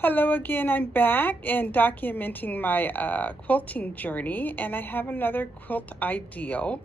Hello again, I'm back and documenting my uh, quilting journey and I have another quilt ideal.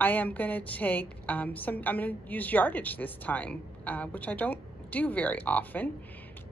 I am going to take um, some, I'm going to use yardage this time, uh, which I don't do very often.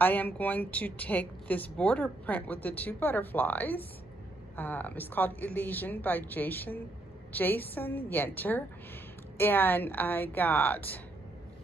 I am going to take this border print with the two butterflies. Um, it's called Elysian by Jason, Jason Yenter. And I got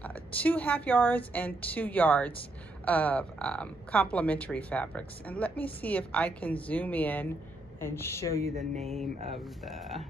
uh, two half yards and two yards of um, complementary fabrics. And let me see if I can zoom in and show you the name of the,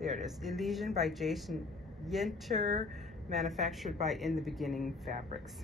there it is, Elysian by Jason Yenter, manufactured by In the Beginning Fabrics.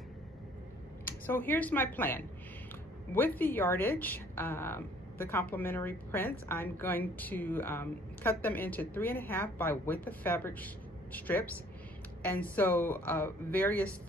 So here's my plan. With the yardage, um, the complementary prints, I'm going to um, cut them into three and a half by width of fabric strips. And so uh, various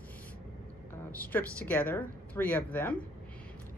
strips together, three of them.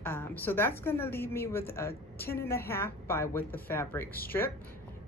Um, so that's gonna leave me with a 10 and a half by width of fabric strip.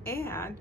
And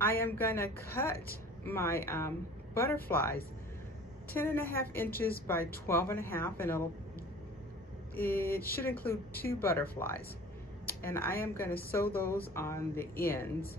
I am gonna cut my um, butterflies 10 and a half inches by 12 and a half and it'll, it should include two butterflies. And I am gonna sew those on the ends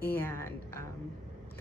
and um,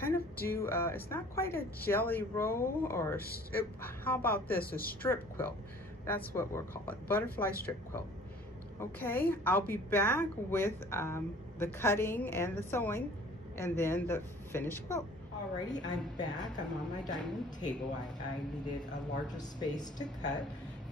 kind of do, uh, it's not quite a jelly roll or, it, how about this, a strip quilt. That's what we're calling it, butterfly strip quilt. Okay, I'll be back with um, the cutting and the sewing and then the finished quilt. Alrighty, I'm back. I'm on my dining table. I, I needed a larger space to cut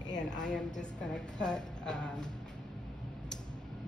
and I am just gonna cut um,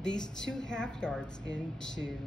these two half yards into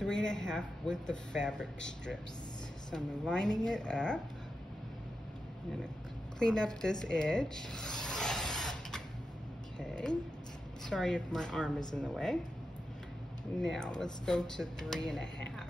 three and a half with the fabric strips. So I'm lining it up. I'm gonna clean up this edge. Okay, sorry if my arm is in the way. Now let's go to three and a half.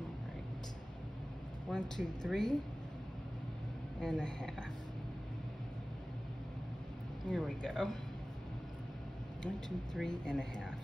All right, one, two, three and a half. Here we go. One, two, three and a half.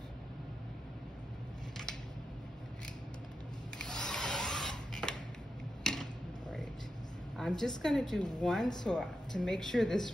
I'm just gonna do one so to make sure this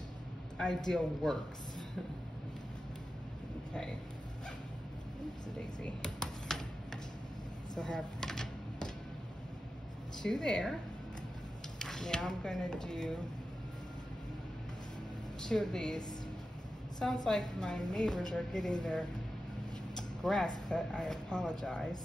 ideal works. okay. Oops, a daisy. So I have two there. Now I'm gonna do two of these sounds like my neighbors are getting their grass cut. I apologize.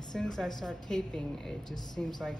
As soon as I start taping, it just seems like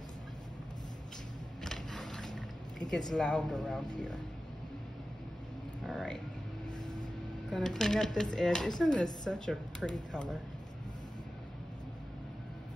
it gets loud around here. All right. Gonna clean up this edge. Isn't this such a pretty color?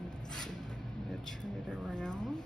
Let's see. I'm gonna turn it around.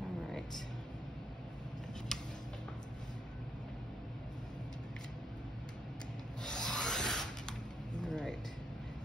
All right.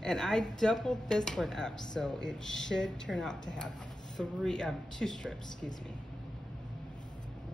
And I doubled this one up, so it should turn out to have three, um, two strips, excuse me.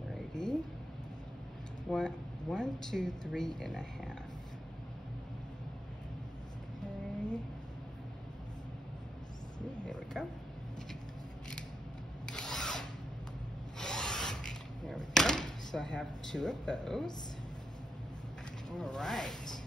Alrighty. One, one, two, three and a half. Okay. See, here we go. There we go. So I have two of those. All right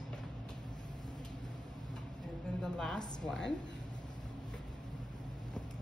last one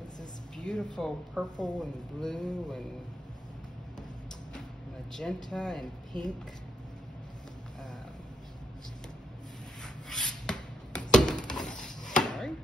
It's this beautiful purple and blue and magenta and pink. Um, sorry.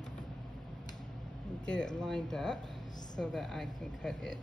Get it lined up so that I can cut it.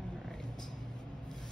All right.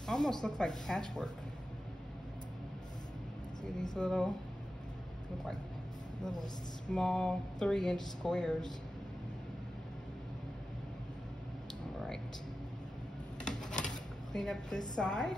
Almost looks like patchwork. See these little look like little small three inch squares. All right. Clean up this side.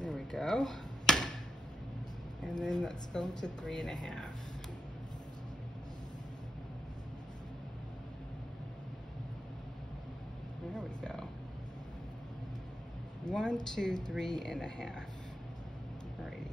There we go. And then let's go to three and a half. go. Two, three and a half. Alrighty.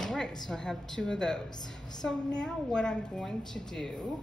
All right, so I have two of those. So now what I'm going to do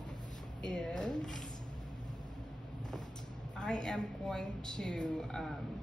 is I am going to um,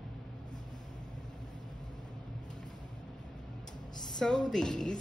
sew these.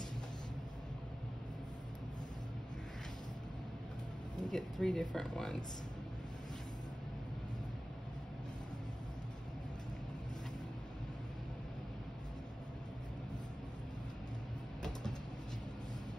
Let me get three different ones.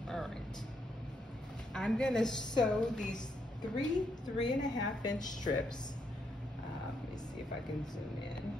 All right. I'm gonna sew these three three and a half inch strips. Um, let me see if I can zoom in.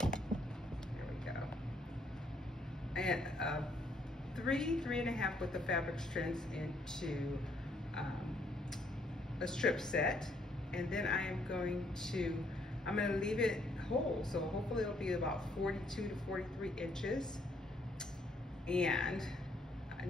There we go. And uh, three three and a half with the fabric strands into um, a strip set. And then I am going to, I'm gonna leave it whole. So hopefully it'll be about 42 to 43 inches. And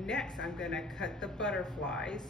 next I'm gonna cut the butterflies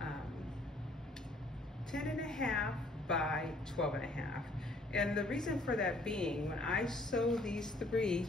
um, 10 and a half by 12 and a half. And the reason for that being, when I sew these three,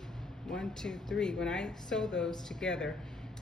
one, two, three, when I sew those together,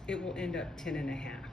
it will end up 10 and a half.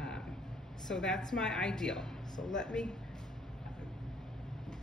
Um, so that's my ideal. So let me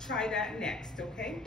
try that next, okay?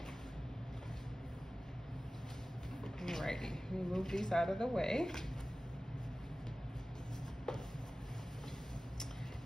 Alrighty, move these out of the way.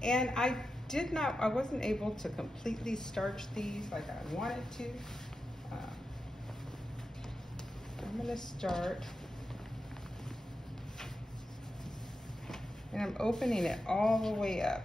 And I did not, I wasn't able to completely starch these like I wanted to. Um, I'm gonna start, I'm opening it all the way up.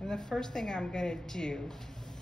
And the first thing I'm gonna do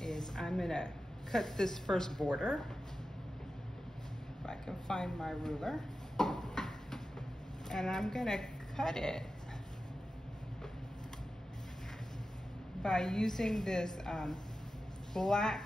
is I'm gonna cut this first border If I can find my ruler. And I'm gonna cut it by using this um, black,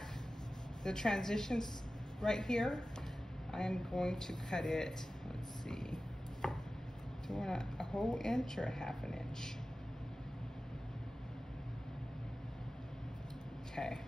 the transitions right here. I am going to cut it, let's see, do you want a, whole inch or a half an inch? Okay,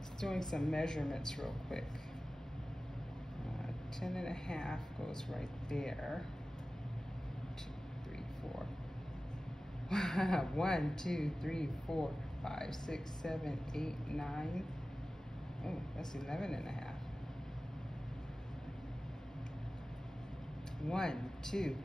just doing some measurements real quick. Uh, 10 and a half goes right there. Two, three, four. One, two, three, four, five, six, seven, eight, nine. Oh, that's 11 and a half. One, two,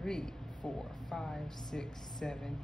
three, four, five, six, seven,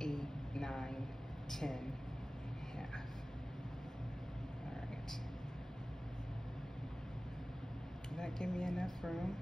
eight, nine, ten, that give me enough room?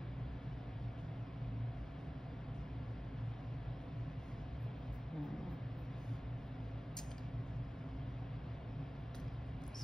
Hmm.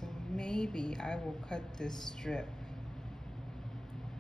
So maybe I will cut this strip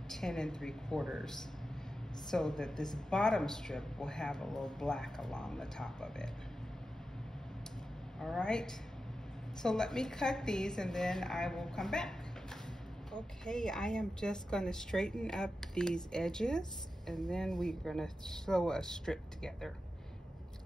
10 and 3 quarters so that this bottom strip will have a little black along the top of it. All right, so let me cut these and then I will come back. Okay, I am just to straighten up these edges and then we're to sew a strip together.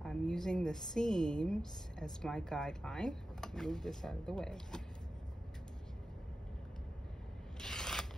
I'm using the seams as my guideline. Move this out of the way.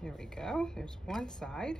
There we go. There's one side.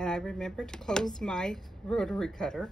And I remember to close my rotary cutter.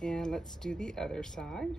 And let's do the other side.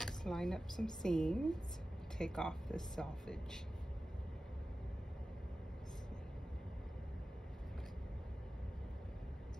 Let's line up some seams, take off the selvedge.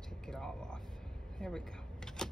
Take it all off. There we go.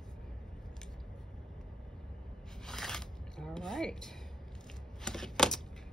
All right.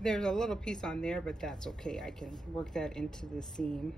There's a little piece on there, but that's okay. I can work that into the seam.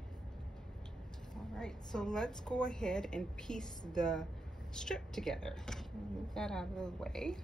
All right, so let's go ahead and piece the strip together. Move that out of the way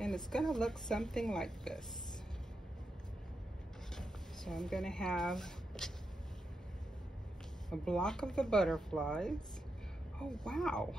and it's gonna look something like this. So I'm gonna have a block of the butterflies. Oh, wow.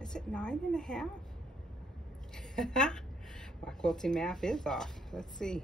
Is it nine and a half? My quilting math is off. Let's see.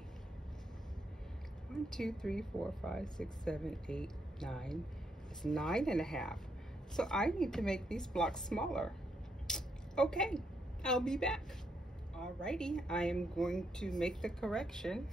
One, two, three, four, five, six, seven, eight, nine. It's nine and a half. So I need to make these blocks smaller. Okay, I'll be back. Alrighty, I am going to make the correction.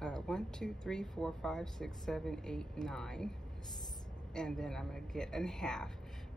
Uh, one, two, three, four, five, six, seven, eight, nine. And then I'm gonna get a half.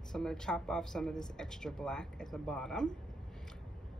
So I'm gonna chop off some of this extra black at the bottom.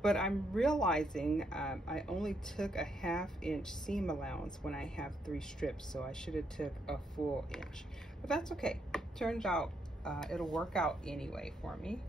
But I'm realizing um, I only took a half inch seam allowance when I have three strips. So I should have took a full inch. But that's okay. Turns out uh, it'll work out anyway for me.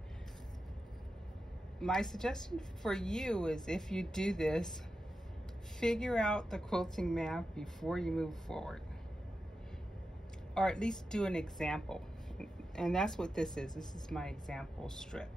My suggestion for you is if you do this, figure out the quilting math before you move forward. Or at least do an example. And that's what this is. This is my example strip.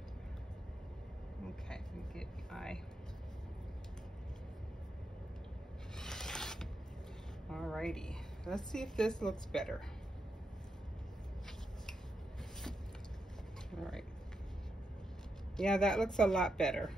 Okay, let me get my... Alrighty, let's see if this looks better. All right. Yeah, that looks a lot better.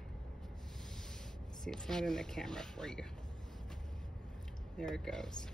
See, it's not in the camera for you. There it goes.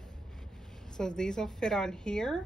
So these will fit on here.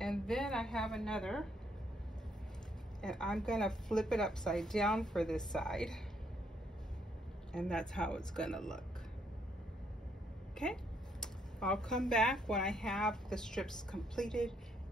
And then I have another. And I'm gonna flip it upside down for this side. And that's how it's gonna look. Okay? I'll come back when I have the strips completed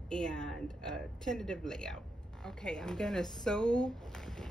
and a tentative layout. Okay, I'm gonna sew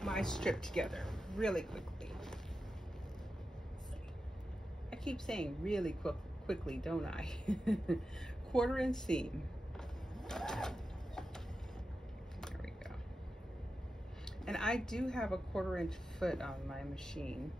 my strip together really quickly. I keep saying really quick, quickly, don't I? Quarter inch seam. There we go. And I do have a quarter inch foot on my machine.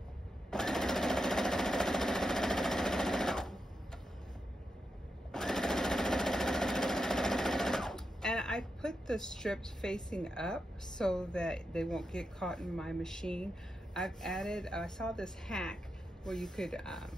I put the strips facing up so that they won't get caught in my machine. I've added, I saw this hack where you could, um,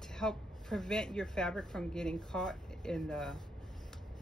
to help prevent your fabric from getting caught in the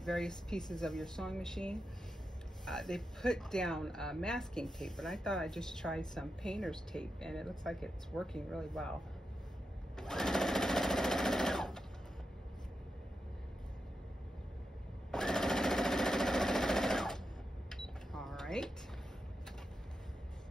various pieces of your sewing machine. Uh, they put down uh, masking tape, but I thought I'd just try some painter's tape and it looks like it's working really well.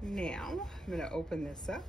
Now, I'm gonna open this up.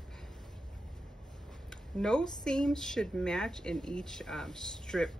No seams should match in each um, strip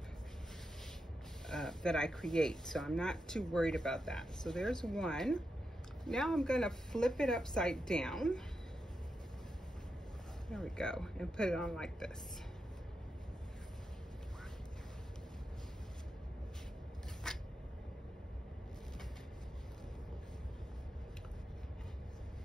uh, that I create, so I'm not too worried about that. So there's one. Now I'm gonna flip it upside down. There we go, and put it on like this.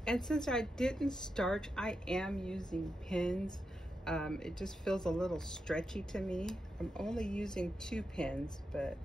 And since I didn't starch, I am using pins. Um, it just feels a little stretchy to me. I'm only using two pins, but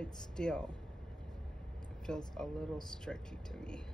it still feels a little stretchy to me.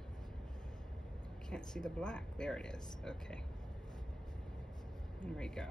Can't see the black. There it is. Okay. There we go.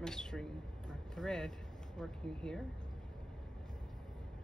my string or thread working here.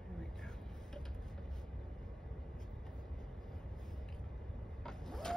There we go.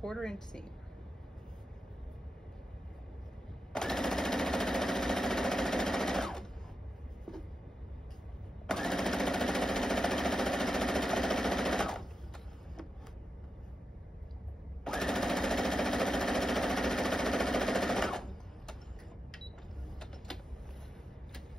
Quarter inch seam.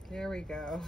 There go.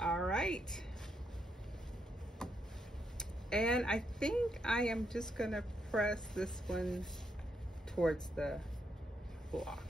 All right. And I think I am just gonna press this one towards the block.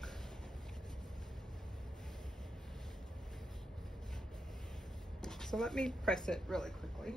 So let me press it really quickly.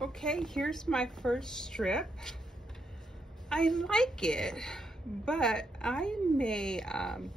Okay, here's my first strip. I like it, but I may um,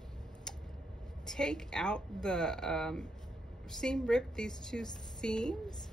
take out the um, seam rip these two seams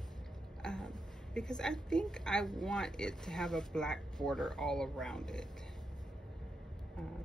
um, because I think I want it to have a black border all around it um,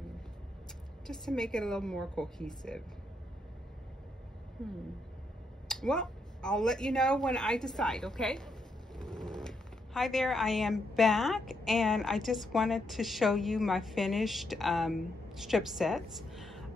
just to make it a little more cohesive. Hmm. Well, I'll let you know when I decide, okay? Hi there, I am back and I just wanted to show you my finished um, strip sets.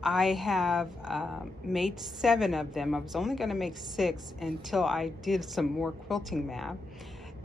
I have um, made seven of them. I was only gonna make six until I did some more quilting math.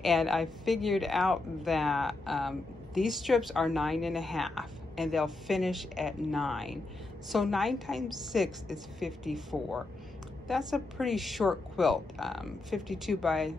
And I figured out that um, these strips are nine and a half and they'll finish at nine. So nine times six is 54 that's a pretty short quilt. Um, 52 by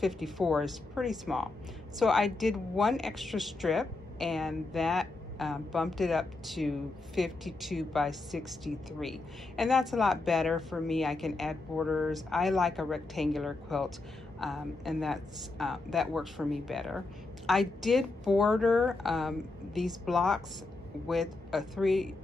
54 is pretty small. So I did one extra strip and that um, bumped it up to 52 by 63. And that's a lot better for me. I can add borders. I like a rectangular quilt um, and that's uh, that works for me better. I did border um, these blocks with a three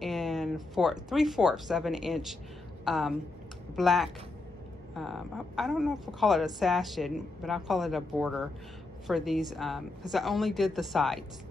and four, three fourths of an inch um, black, um, I, don't know if we'll call it a sashing, but I'll call it a border for these, because um, I only did the sides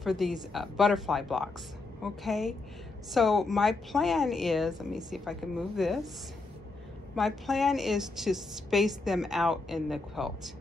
for these uh, butterfly blocks, okay? So my plan is, let me see if I can move this. My plan is to space them out in the quilt.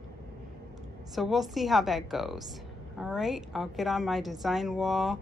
So we'll see how that goes. All right, I'll get on my design wall.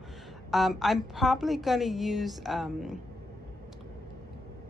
Um, I'm probably gonna use um,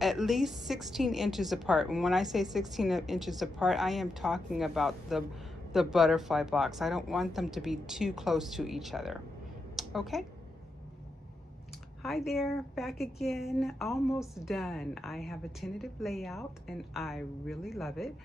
at least 16 inches apart. And when I say 16 inches apart, I am talking about the, the butterfly blocks. I don't want them to be too close to each other. Okay? Hi there, back again, almost done. I have a tentative layout and I really love it.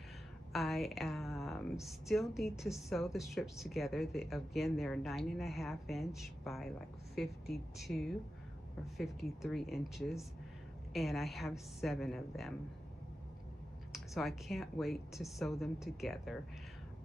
I um, still need to sew the strips together. They, again, they're nine and a half inch by like 52 or 53 inches and I have seven of them. So I can't wait to sew them together.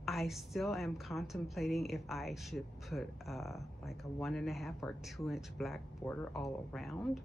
I still am contemplating if I should put uh, like a one and a half or two inch black border all around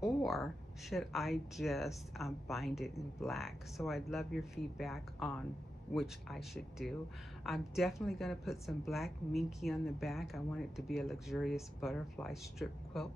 or should I just um, bind it in black? So I'd love your feedback on which I should do. I'm definitely gonna put some black minky on the back. I want it to be a luxurious butterfly strip quilt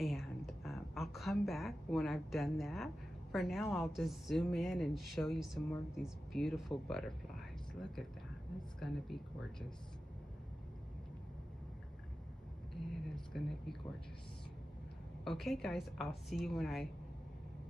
and um, I'll come back when I've done that. For now, I'll just zoom in and show you some more of these beautiful butterflies. Look at that. It's going to be gorgeous. It is going to be gorgeous. Okay, guys, I'll see you when I,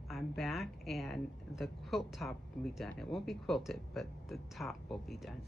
I'm back and the quilt top will be done. It won't be quilted, but the top will be done.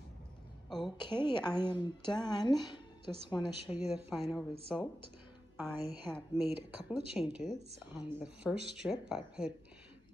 Okay, I am done. Just want to show you the final result. I have made a couple of changes. On the first strip, I put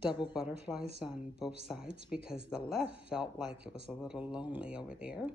double butterflies on both sides because the left felt like it was a little lonely over there.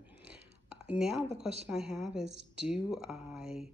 Now the question I have is, do I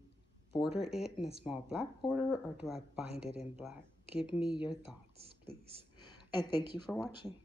border it in a small black border or do I bind it in black? Give me your thoughts, please. And thank you for watching.